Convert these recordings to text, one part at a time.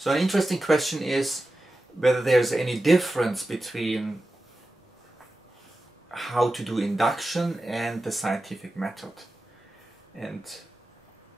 So an interesting question is whether there's any difference between how to do induction and the scientific method. And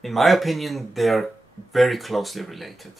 in my opinion, they're very closely related.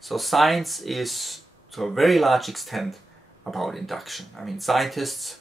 So science is to a very large extent about induction. I mean, scientists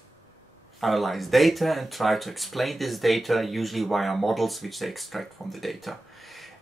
analyze data and try to explain this data, usually via models which they extract from the data.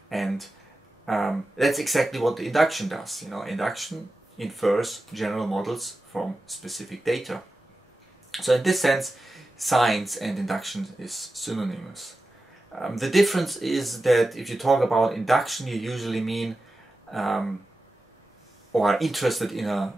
And um, that's exactly what the induction does. You know, induction infers general models from specific data. So in this sense, science and induction is synonymous. Um, the difference is that if you talk about induction, you usually mean um, or are interested in a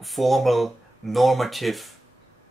formal normative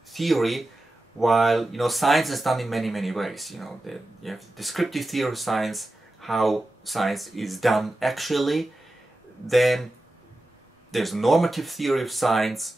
theory, while you know science is done in many many ways. You know, the, you have descriptive theory of science, how science is done actually. Then there's normative theory of science,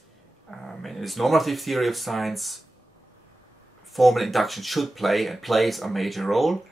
um, and this normative theory of science, formal induction should play and plays a major role.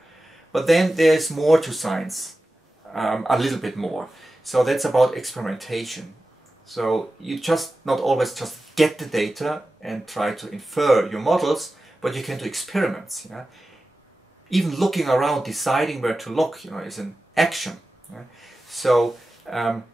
But then there's more to science, um, a little bit more. So that's about experimentation. So you just not always just get the data and try to infer your models, but you can do experiments. Yeah? Even looking around, deciding where to look, you know, is an action. Yeah? So um,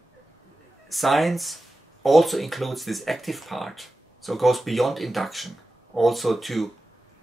science also includes this active part, so it goes beyond induction, also to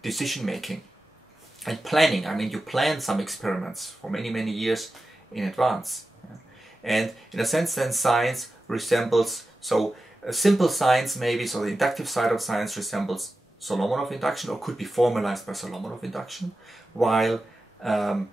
decision making and planning. I mean, you plan some experiments for many, many years in advance. And in a sense, then science resembles, so a simple science maybe, so the inductive side of science resembles Solomonoff induction or could be formalized by Solomonoff induction, while um,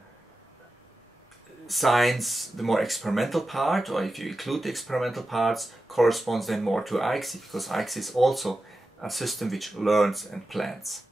science, the more experimental part, or if you include the experimental parts, corresponds then more to AIXI, because AIXI is also a system which learns and plans.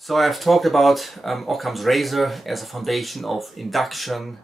So I've talked about um, Occam's razor as a foundation of induction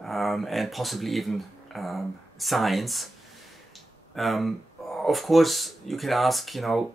um, and possibly even um, science. Um, of course, you can ask, you know,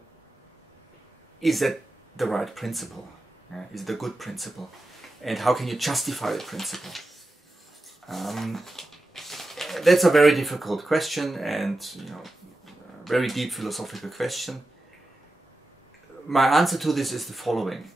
is that the right principle? Uh, is it a good principle? And how can you justify the principle? Um, that's a very difficult question and, you know, very deep philosophical question my answer to this is the following.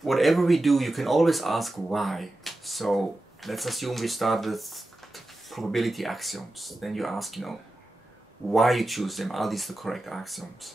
Whatever we do, you can always ask why. So let's assume we start with probability axioms. Then you ask, you know, why you choose them. Are these the correct axioms?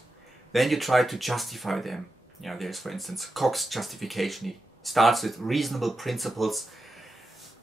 Then you try to justify them. Yeah, there's for instance Cox's justification. He starts with reasonable principles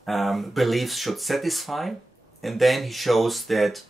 um, beliefs should satisfy, and then he shows that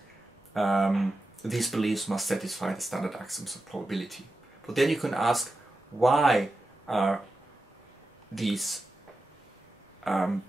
um, these beliefs must satisfy the standard axioms of probability. But then you can ask why are these um,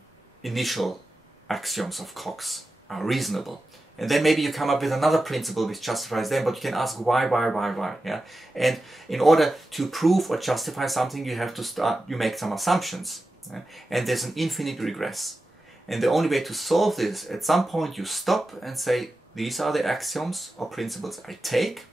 initial axioms of Cox are reasonable. And then maybe you come up with another principle which justifies them, but you can ask why, why, why, why, yeah? And in order to prove or justify something, you have to start, you make some assumptions. Yeah? And there's an infinite regress. And the only way to solve this, at some point you stop and say, these are the axioms or principles I take,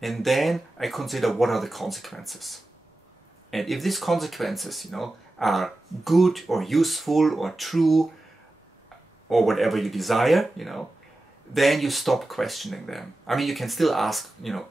and then I consider what are the consequences. And if these consequences, you know, are good or useful or true or whatever you desire, you know, then you stop questioning them. I mean, you can still ask, you know,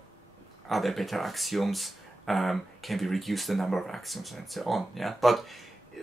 are there better axioms? Um, can we reduce the number of axioms and so on? Yeah, but uh,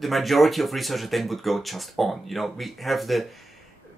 the majority of researchers then would go just on. You know, we have the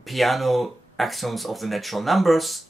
Peano axioms of the natural numbers.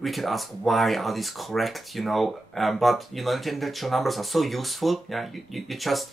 We could ask why are these correct, you know, um, but you know, natural numbers are so useful, yeah, you, you, you just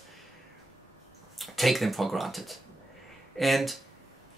take them for granted. And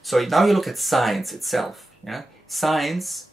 so now you look at science itself, yeah, science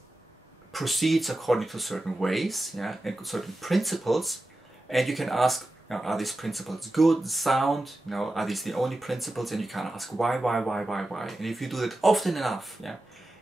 proceeds according to certain ways, yeah, and certain principles, and you can ask, you know, are these principles good, sound, you know, are these the only principles, and you can ask why, why, why, why, why, and if you do that often enough, yeah,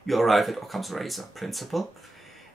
you arrive at Occam's razor principle.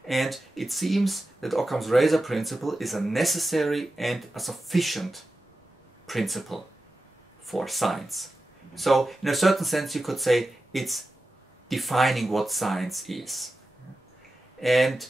And it seems that Occam's razor principle is a necessary and a sufficient principle for science. So in a certain sense you could say it's defining what science is. And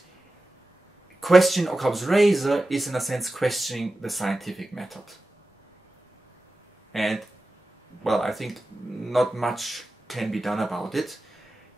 question Occam's razor is in a sense questioning the scientific method. and well, I think not much can be done about it.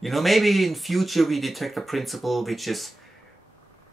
You know, maybe in future we detect a principle which is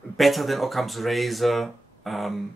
better than Occam's razor um,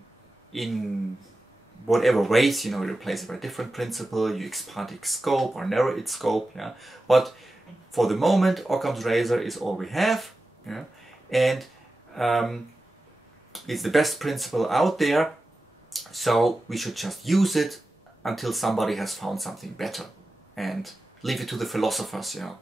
in whatever ways, you know, you replace it by a different principle, you expand its scope or narrow its scope, yeah. But for the moment, Occam's razor is all we have, yeah. And um, it's the best principle out there, so we should just use it until somebody has found something better and leave it to the philosophers, you know,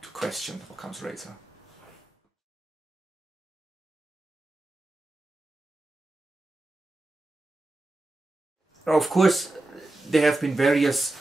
to question Occam's razor. Now, of course, there have been various,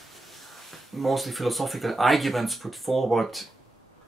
mostly philosophical arguments put forward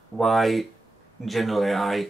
why general AI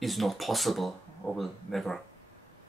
is not possible or will never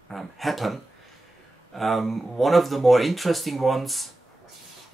um, happen. Um, one of the more interesting ones,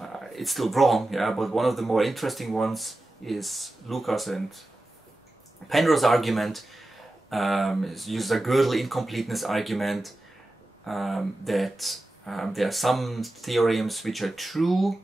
uh, it's still wrong, yeah, but one of the more interesting ones is Lucas and Penrose's argument, um, is use a Gödel incompleteness argument um, that um, there are some theorems which are true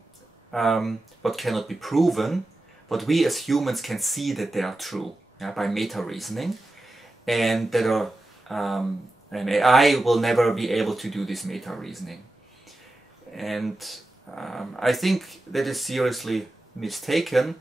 um, but cannot be proven, but we as humans can see that they are true yeah, by meta reasoning, and that are um, an AI will never be able to do this meta reasoning. And um, I think that is seriously mistaken.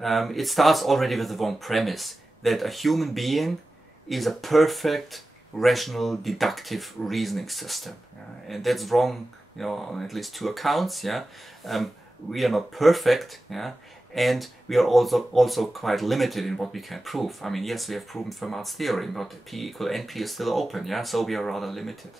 Um, it starts already with the wrong premise that a human being is a perfect rational deductive reasoning system. Yeah? and that's wrong you know on at least two accounts yeah? Um, we are not perfect yeah? And we are also also quite limited in what we can prove. I mean yes we have proven fermat's theorem but p equal np is still open yeah? So we are rather limited.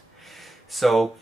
So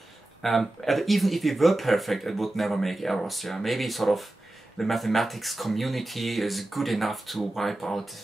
um, even if we were perfect it would never make errors yeah? Maybe sort of the mathematics community is good enough to wipe out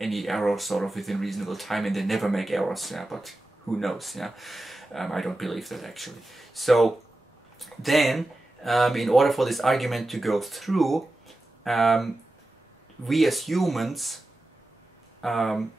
any error sort of within reasonable time and they never make errors yeah but who knows yeah. Um, I don't believe that actually. So then um, in order for this argument to go through um, we as humans um,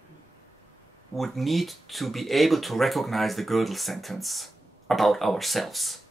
would need to be able to recognize the Gödel sentence about ourselves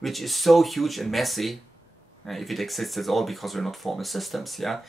which is so huge and messy if it exists at all because we're not formal systems yeah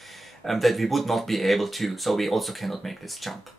um, that we would not be able to. So we also cannot make this jump.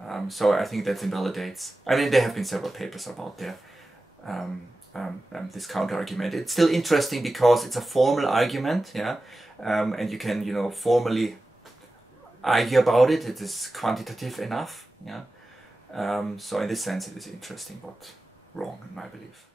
Um, so I think that invalidates. I mean, there have been several papers about there. Um, um, um, this counter argument. It's still interesting because it's a formal argument, yeah, um, and you can you know formally argue about it. It is quantitative enough, yeah. So in this sense, it is interesting, but wrong in my belief.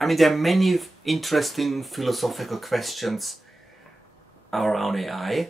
I mean, there are many interesting philosophical questions around AI.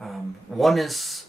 Um, one is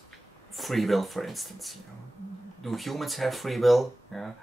free will, for instance. You know, do humans have free will? Yeah.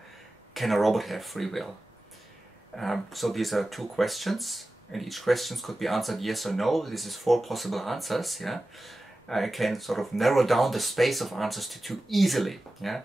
Can a robot have free will? Um, so these are two questions, and each question could be answered yes or no. This is four possible answers. Yeah, I can sort of narrow down the space of answers to two easily. Yeah,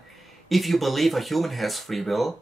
if you believe a human has free will,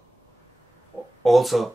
also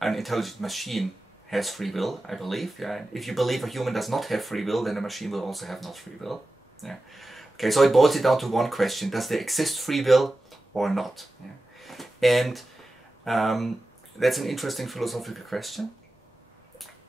an intelligent machine has free will, I believe. Yeah. If you believe a human does not have free will, then a machine will also have not free will. Yeah. Okay, so it boils it down to one question: Does there exist free will or not? Yeah. And um, that's an interesting philosophical question.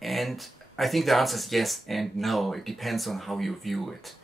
And I think the answer is yes and no. It depends on how you view it.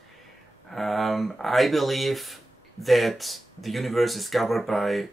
Um, I believe that the universe is governed by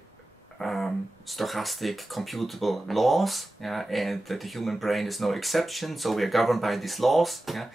um, stochastic computable laws yeah, and that the human brain is no exception so we are governed by these laws yeah,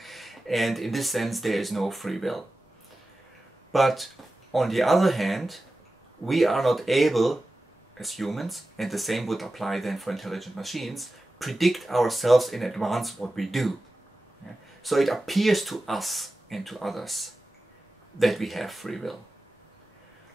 and in this sense there is no free will but on the other hand we are not able as humans and the same would apply then for intelligent machines predict ourselves in advance what we do yeah. so it appears to us and to others that we have free will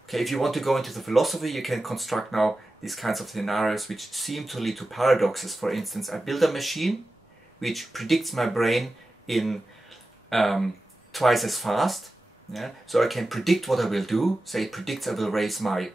Okay, if you want to go into the philosophy, you can construct now these kinds of scenarios which seem to lead to paradoxes. For instance, I build a machine which predicts my brain in um, twice as fast. Yeah? So I can predict what I will do. Say it predicts I will raise my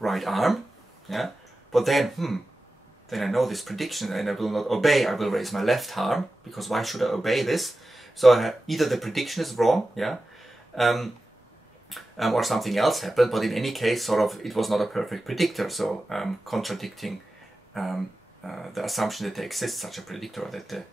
right arm. Yeah? But then, hmm, then I know this prediction and I will not obey, I will raise my left arm because why should I obey this? So either the prediction is wrong, yeah, um, um, or something else happened. But in any case, sort of, it was not a perfect predictor. So um, contradicting um, uh, the assumption that there exists such a predictor, that the,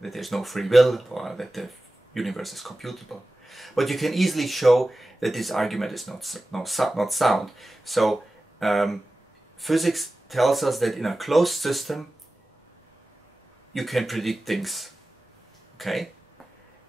that there's no free will, or that the universe is computable. But you can easily show that this argument is not not, not sound. So um, physics tells us that in a closed system you can predict things. Okay,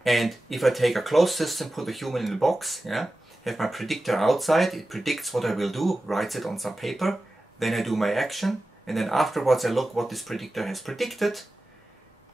and if I take a closed system, put a human in a box, yeah, have my predictor outside, it predicts what I will do, writes it on some paper, then I do my action, and then afterwards I look what this predictor has predicted.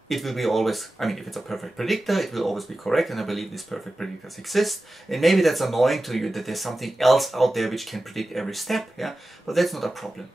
It will be always, I mean, if it's a perfect predictor, it will always be correct, and I believe these perfect predictors exist. And maybe that's annoying to you that there's something else out there which can predict every step, yeah, but that's not a problem.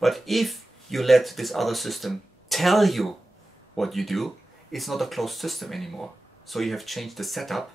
But if you let this other system tell you what you do, it's not a closed system anymore. So you have changed the setup.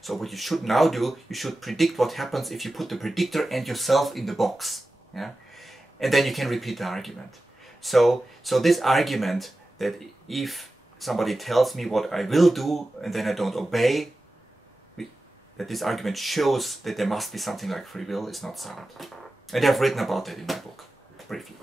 So what you should now do, you should predict what happens if you put the predictor and yourself in the box. Yeah? And then you can repeat the argument. So, so this argument that if somebody tells me what I will do and then I don't obey, that this argument shows that there must be something like free will is not sound. And I've written about that in my book, briefly.